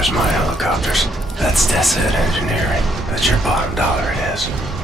There's my helicopters. That's Desset Engineering. That's your bottom dollar it is.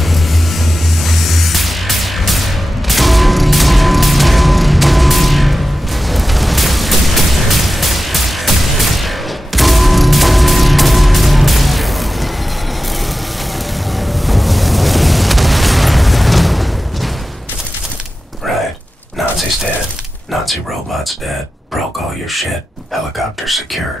Helicopter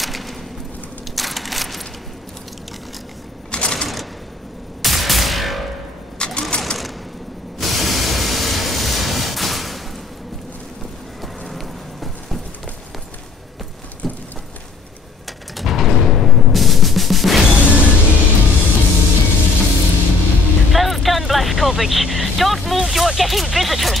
Blazkowicz. Don't move, you're getting visitors.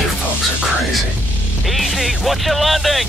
You folks are crazy. Easy, watch your landing!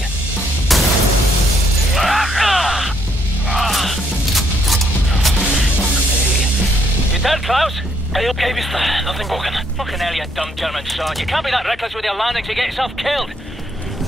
You dead, Klaus? Are you okay, mister? Nothing broken. Fucking hell, you dumb German sod. You can't be that reckless with your landings, you get yourself killed.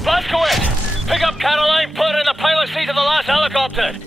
Blazkowicz! Pick up Caroline, put her in the pilot seat of the last helicopter!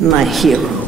My hero.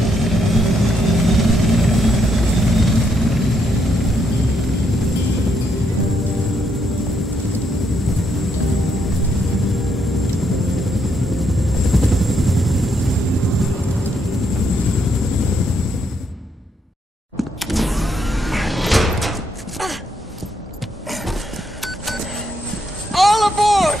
All aboard!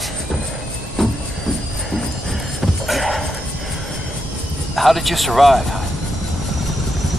How did you survive?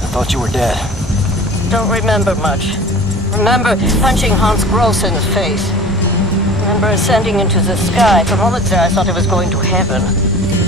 I thought you were dead. Don't remember much. Remember punching Hans Grosse in the face. Remember ascending into the sky. For moments there, I thought I was going to heaven.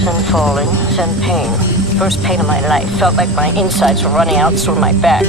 Then falling, then pain. First pain of my life. Felt like my insides were running out through my back.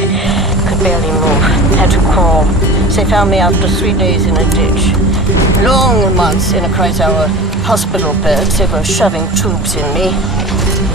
Could barely move. Had to crawl. They found me after three days in a ditch. Long months in a Kreisauer hospital bed. They were shoving tubes in me.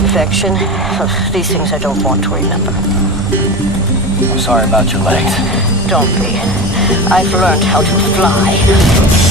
Infection. Ugh, These things I don't want to remember. I'm sorry about your legs. Don't be. I've learned how to fly.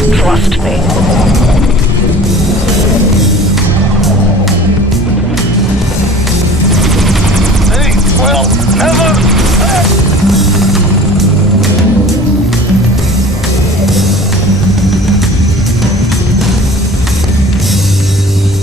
Trust me. They will never.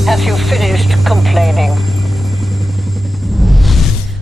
Have you finished complaining?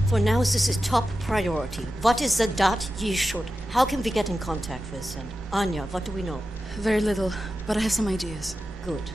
For now, this is top priority. What is the Da'at Yichud? How can we get in contact with them? Anya, what do we know? Very little, but I have some ideas. Good.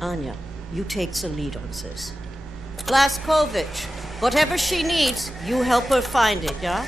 Anya, you take the lead on this. Blazkowicz, whatever she needs, you help her find it, yeah?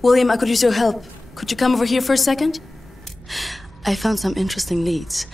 William, I could use your help. Could you come over here for a second? I found some interesting leads.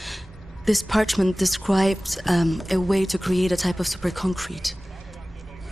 This parchment describes um, a way to create a type of super concrete.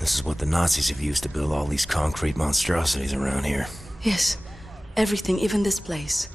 This is what the Nazis have used to build all these concrete monstrosities around here. Yes, everything, even this place.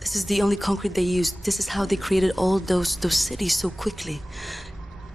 This is the only concrete they used. This is how they created all those those cities so quickly.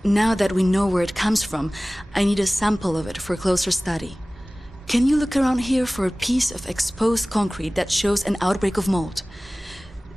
Now that we know where it comes from, I need a sample of it for closer study. Can you look around here for a piece of exposed concrete that shows an outbreak of mold?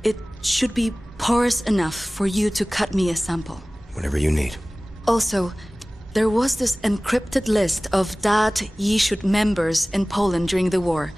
It should be porous enough for you to cut me a sample. Whatever you need. Also, there was this encrypted list of Da'at Yichud members in Poland during the war.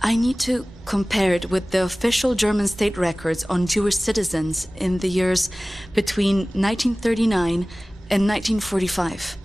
I need to compare it with the official German state records on Jewish citizens in the years between 1939 and 1945.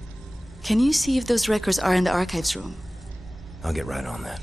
Can you see if those records are in the archives room? I'll get right on that.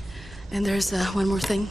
And there's uh, one more thing.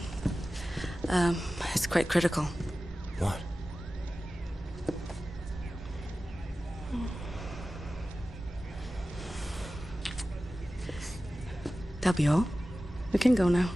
Um, it's quite critical. What? That'll be all. We can go now.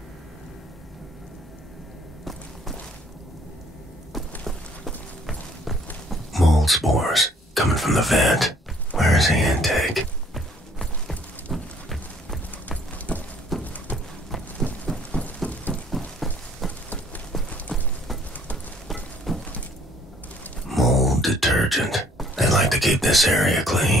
This area clean.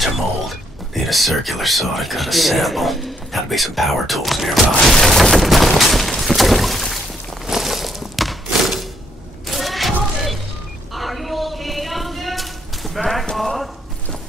There's a of mold. Need a circular saw to cut a sample. Gotta be some power tools nearby.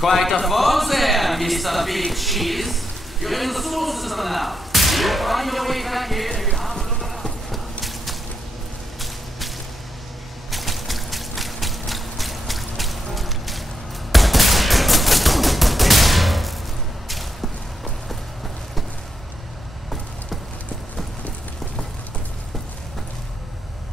Quite a fall there, Mr. Big Cheese. You're in the sewer system now. You're on your way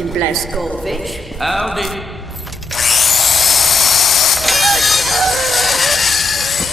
Captain Blazkowicz. Howdy.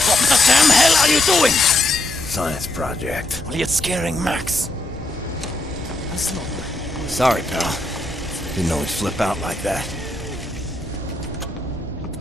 What the damn hell are you doing? Science project. Well, you're scaring Max. I'm sorry, pal. Didn't know he'd flip out like that.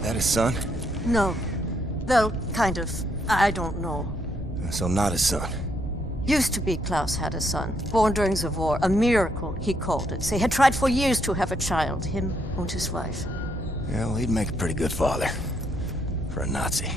That his son? No. Though, kind of. I don't know. So not his son. Used to be Klaus had a son, born during the war. A miracle, he called it. They had tried for years to have a child, him and his wife. Yeah, well, he'd make a pretty good father. For a Nazi.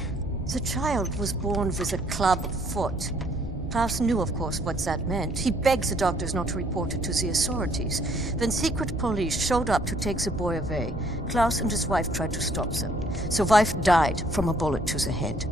The child was born with a club foot. Klaus knew, of course, what that meant. He begged the doctors not to report it to the authorities. Then secret police showed up to take the boy away. Klaus and his wife tried to stop them. The wife died from a bullet to the head.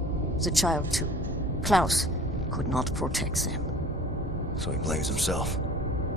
The child, too. Klaus could not protect them. So he blames himself.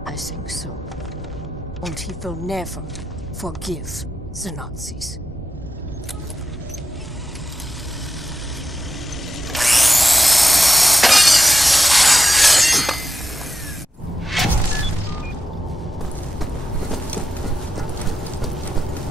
I think so. And he will never forgive the Nazis.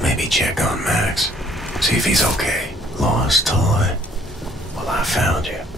Maybe check on Max. See if he's okay. Lost toy. Well, I found you.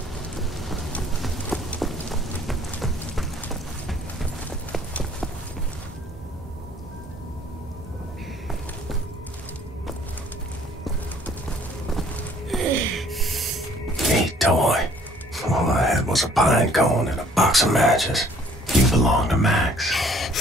Cone and a box of matches. You belong to Max.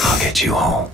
I'll get you home.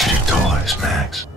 Lost your toys, Max.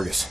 Fergus,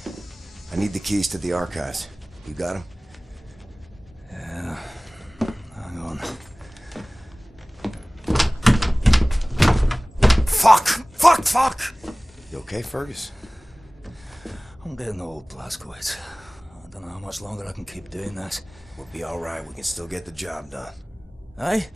I need the keys to the archives. You got them? Yeah. Hang on. Fuck! Fuck! Fuck! You okay, Fergus? I'm getting old, Blazkowicz. I don't know how much longer I can keep doing this. We'll be alright. We can still get the job done. Aye?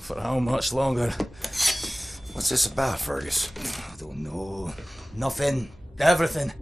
For how much longer? What's this about, Fergus? I don't know. Nothing. Everything.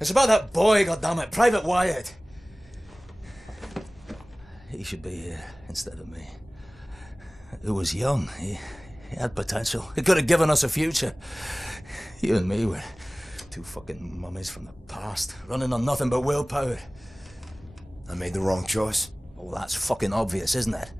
It's about that boy, goddammit, Private Wyatt. He should be here instead of me. He was young. He, he had potential. He could have given us a future. You and me were two fucking mummies from the past, running on nothing but willpower. I made the wrong choice. Oh, that's fucking obvious, isn't it?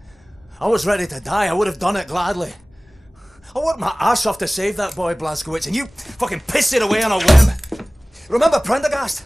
I was ready to die. I would have done it gladly. I worked my ass off to save that boy Blazkowicz, and you fucking pissed it away on a whim. Remember Prendergast?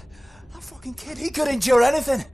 That fucking kid, he could endure anything.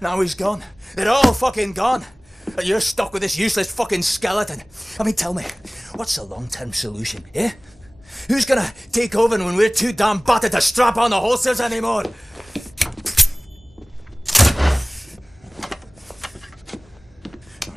Now he's gone. They're all fucking gone. And you're stuck with this useless fucking skeleton. I mean, tell me, what's the long-term solution, eh? Who's gonna take over when we're too damn battered to strap on the holsters anymore?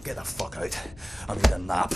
Get the fuck out. I need a nap.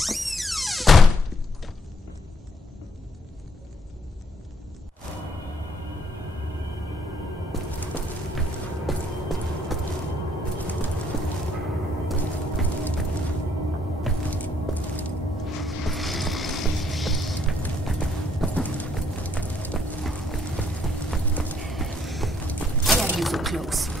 Are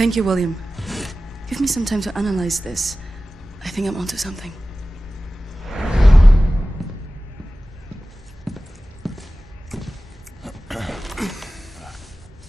Thank you, William. Give me some time to analyze this. I think I'm onto something.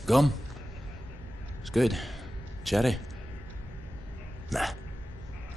Gum? It's good. Cherry? Nah,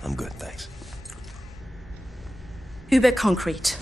I'm good, thanks. Uber concrete.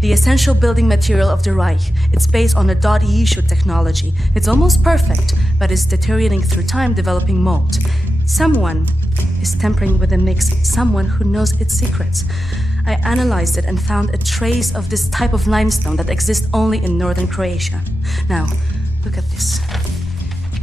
The essential building material of the Reich. It's based on a Da'at Yichud technology. It's almost perfect, but it's deteriorating through time, developing mold. Someone is tampering with the mix, someone who knows its secrets. I analyzed it and found a trace of this type of limestone that exists only in northern Croatia. Now, look at this.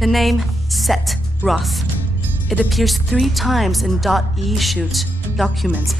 The name Set Roth. It appears three times in dot .e shoot documents.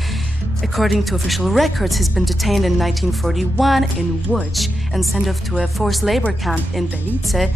According to official records, he's been detained in 1941 in Łódź and sent off to a forced labor camp in Belica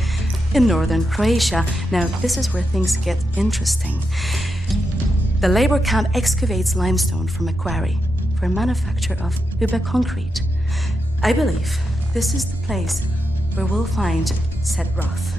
in northern Croatia. Now, this is where things get interesting. The labor camp excavates limestone from a quarry for a manufacture of Uber concrete. I believe this is the place where we'll find Set Roth,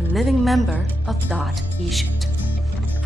a living member of Da'at Yichud.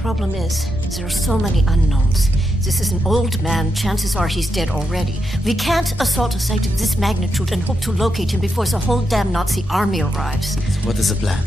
Problem is, there are so many unknowns. This is an old man. Chances are he's dead already. We can't assault a site of this magnitude and hope to locate him before the whole damn Nazi army arrives. What is the plan?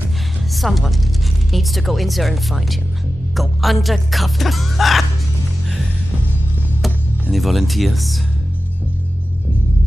Someone needs to go in there and find him. Go undercover. Any volunteers?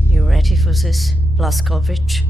you ready for this, Blazkowicz?